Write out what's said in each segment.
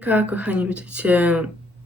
Kochani, witajcie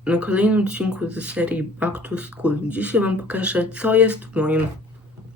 na kolejnym odcinku ze serii Back to School. Dzisiaj Wam pokażę, co jest w moim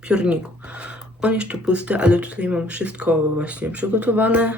piórniku. On jeszcze pusty, ale tutaj mam wszystko właśnie przygotowane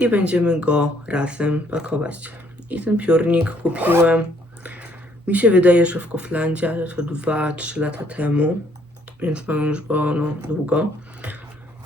i będziemy go razem pakować. I ten piórnik kupiłem, mi się wydaje, że w Koflandzie, ale to 2-3 lata temu, więc mam już go no, długo.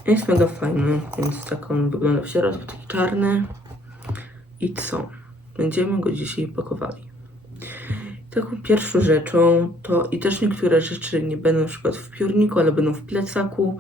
Jest mega fajny, więc tak on wygląda w środku, taki czarny. I co? Będziemy go dzisiaj pakowali. Taką pierwszą rzeczą to i też niektóre rzeczy nie będą na przykład w piórniku, ale będą w plecaku.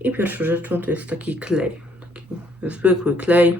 I pierwszą rzeczą to jest taki klej. Taki zwykły klej.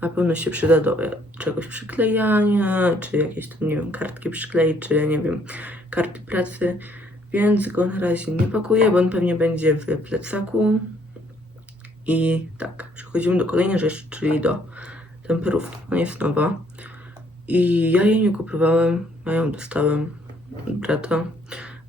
Na pewno się przyda do czegoś przyklejania, czy jakieś tam, nie wiem, kartki przykleić, czy nie wiem, karty pracy. Więc go na razie nie pakuję, bo on pewnie będzie w plecaku. I tak, przechodzimy do kolejnej rzeczy, czyli do temperówki. Ona jest nowa. I ja jej nie kupowałem, ja ją dostałem od brata.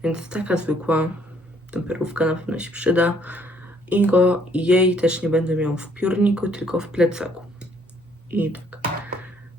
Więc taka zwykła temperówka na pewno się przyda. I go, jej też nie będę miał w piórniku, tylko w plecaku. I tak.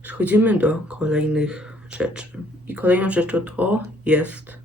Przechodzimy do kolejnych rzeczy. I kolejną rzeczą to jest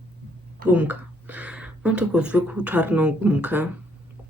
gumka. Mam taką zwykłą czarną gumkę.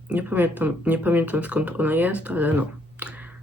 Nie pamiętam, nie pamiętam skąd ona jest, ale no.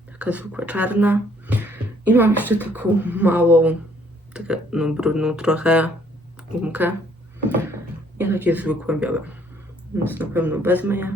Taka zwykła czarna. I mam jeszcze taką małą, taką no brudną trochę gumkę. I takie zwykłe białe. Więc na pewno wezmę je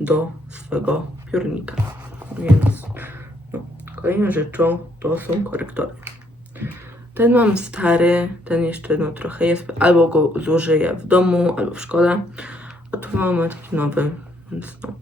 do swego piórnika. Więc no, kolejną rzeczą to są korektory. Ten mam stary, ten jeszcze no trochę jest, albo go zużyję w domu, albo w szkole. A tu mamy taki nowy, więc no.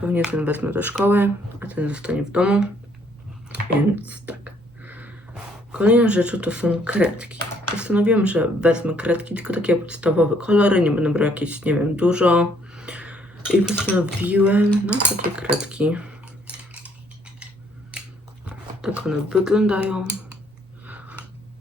Pewnie ten wezmę do szkoły, a ten zostanie w domu. Więc tak. Kolejną rzeczą to są kredki. Postanowiłam, że wezmę kredki, tylko takie podstawowe kolory, nie będę brał jakieś, nie wiem, dużo. I postanowiłem, no takie kredki. Tak one wyglądają.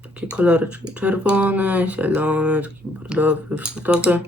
Takie kolory, czyli czerwony, zielony, taki bordowy, fioletowy,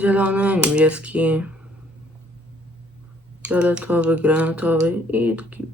zielony, niebieski, fioletowy, granatowy i taki.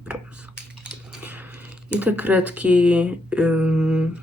I te kredki, ym,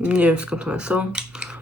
nie wiem skąd one są.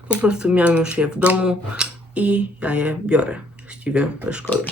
Po prostu miałam już je w domu i ja je biorę właściwie do szkoły.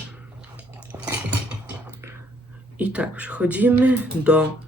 I tak, przechodzimy do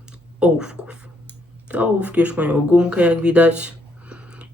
ołówków. Te ołówki już mają gumkę, jak widać.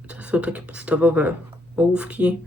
To są takie podstawowe ołówki.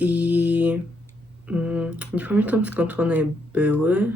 I mm, nie pamiętam skąd one były,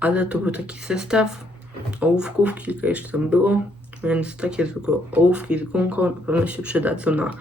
ale to był taki zestaw ołówków, kilka jeszcze tam było, więc takie zwykłe ołówki z gumką na pewno się przydadzą na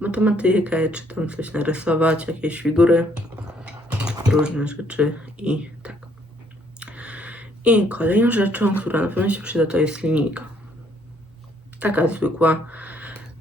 matematykę, czy tam coś narysować, jakieś figury, różne rzeczy i tak. I kolejną rzeczą, która na pewno się przyda, to jest linijka. Taka zwykła.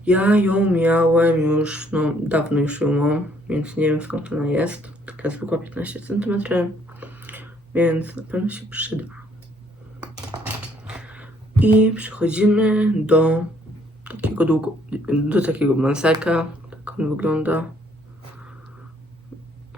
Ja ją miałem już, no dawno już ją mam, więc nie wiem skąd ona jest. Taka zwykła 15 cm, więc na pewno się przyda. I przechodzimy do takiego długo, do takiego masaka. Tak on wygląda.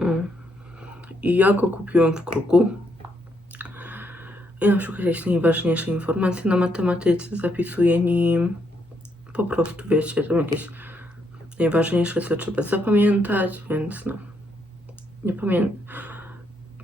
Mm. I ja go kupiłem w kruku. I na przykład jakieś najważniejsze informacje na matematyce zapisuję nim. Po prostu wiecie, tam jakieś najważniejsze, co trzeba zapamiętać, więc no. Nie pamiętam.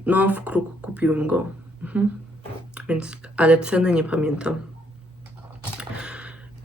No, w kruku kupiłem go. Mhm. Więc, ale ceny nie pamiętam.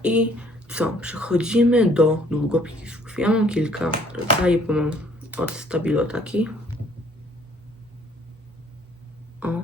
I co? Przechodzimy do długopisów. Ja mam kilka rodzajów, bo mam od Stabilo taki. O.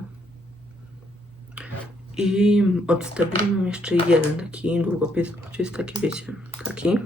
I od Stabilo mam jeszcze jeden taki długopis, to jest taki, wiecie, taki.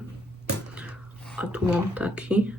A tu mam taki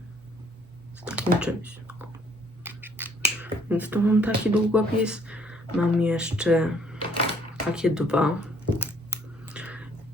z takim czymś. Więc to mam taki długopis. Mam jeszcze takie dwa.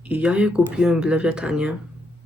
I ja je kupiłem w Lewiatanie.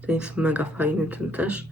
Ten jest mega fajny, ten też.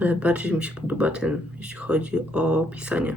Ale bardziej mi się podoba ten, jeśli chodzi o pisanie.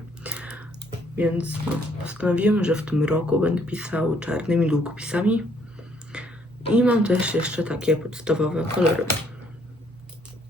Więc no, postanowiłem, że w tym roku będę pisał czarnymi długopisami. I mam też jeszcze takie podstawowe kolory.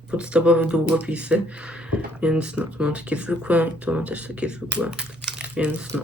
Podstawowe długopisy. Więc no, tu mam takie zwykłe i tu mam też takie zwykłe. Więc no,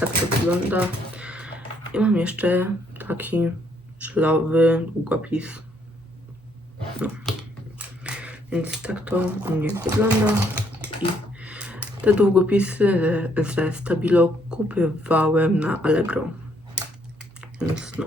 tak to wygląda. I mam jeszcze taki żelowy długopis. No. Więc tak to u mnie wygląda. I te długopisy ze Stabilo kupywałem na Allegro. Więc no,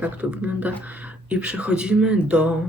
tak to wygląda. I przechodzimy do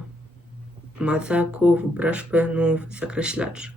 mazaków, brushpenów, zakreślaczy.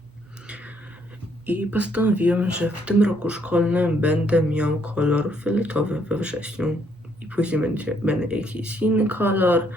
I postanowiłem, że w tym roku szkolnym będę miał kolor fioletowy we wrześniu. I później będzie, będę jakiś inny kolor.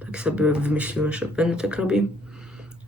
Tak sobie wymyśliłem, że będę tak robił.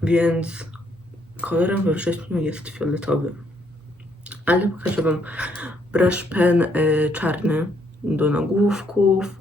Więc kolorem we wrześniu jest fioletowy. Ale pokażę Wam brush pen y, czarny do nagłówków,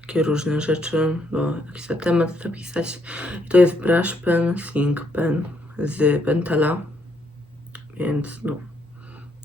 takie różne rzeczy, do jakiś temat zapisać. I to jest brush pen, Think Pen z Pentala, więc no,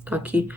taki.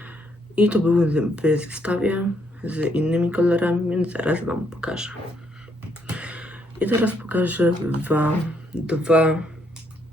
I to był w zestawie z innymi kolorami, więc zaraz Wam pokażę. I teraz pokażę Wam dwa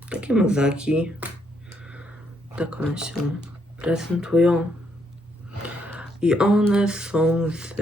takie mazaki. Tak one się prezentują. I one są z.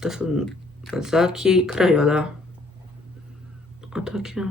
To są mazaki Crayola. O takie.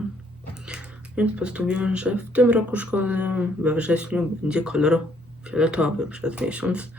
Więc postanowiłem, że w tym roku szkolnym we wrześniu będzie kolor fioletowy przez miesiąc.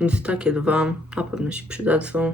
Więc takie dwa na pewno się przydadzą.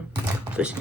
Coś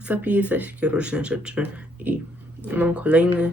zapisać, takie różne rzeczy. I mam kolejny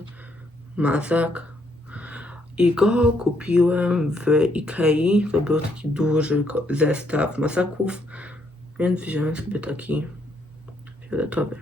mazak. I go kupiłem w Ikei. To był taki duży zestaw mazaków. Więc wziąłem sobie taki fioletowy.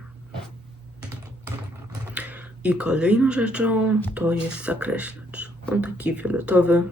I kolejną rzeczą to jest zakreślacz. On taki fioletowy.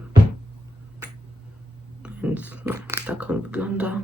Więc no, tak on wygląda.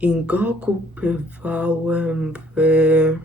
I go kupywałem w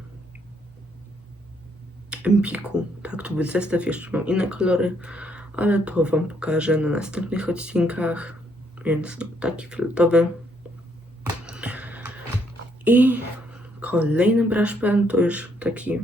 Empiku. Tak, tu był zestaw, jeszcze mam inne kolory, ale to Wam pokażę na następnych odcinkach. Więc no, taki fioletowy. I kolejny brush pen to już taki.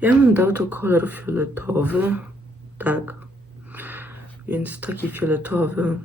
Ja bym dał to kolor fioletowy. Tak. Więc taki fioletowy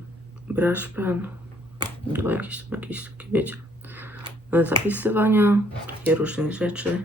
brush pen. Do jakieś, jakieś takie, wiecie, zapisywania, takie różne rzeczy.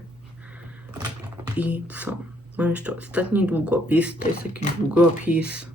I co? Mam jeszcze ostatni długopis. To jest taki długopis.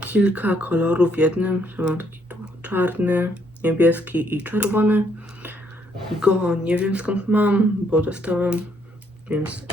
Kilka kolorów w jednym. Mam taki tu czarny, niebieski i czerwony. Go nie wiem skąd mam, bo dostałem, więc...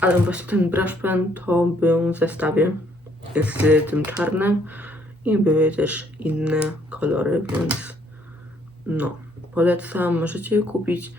Ale właśnie ten brush pen to był w zestawie z tym czarnym i były też inne kolory, więc no, polecam, możecie je kupić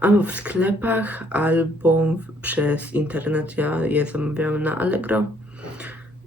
albo w sklepach, albo przez internet. Ja je zamawiałem na Allegro.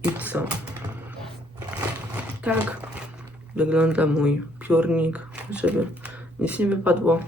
I co? Tak wygląda mój piórnik, żeby nic nie wypadło.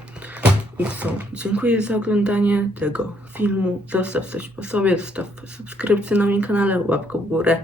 I co? Dziękuję za oglądanie tego filmu. Zostaw coś po sobie, zostaw subskrypcję na moim kanale, łapkę w górę